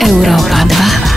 Európa 2.